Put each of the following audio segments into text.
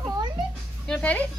hold it? You want to pet it?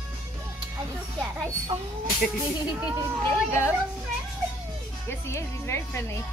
I just get it. Oh, there you go. so. Yes, he is. He's very friendly.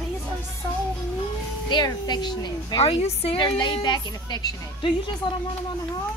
These are so mean. They're affectionate. Very, Are you serious? They're laid back and affectionate Do you just let them run around the house?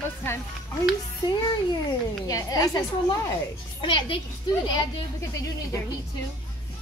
most of the time. Are you serious? Yeah, They I just said- relax. I mean, they do the day do because they do need their heat too.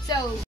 So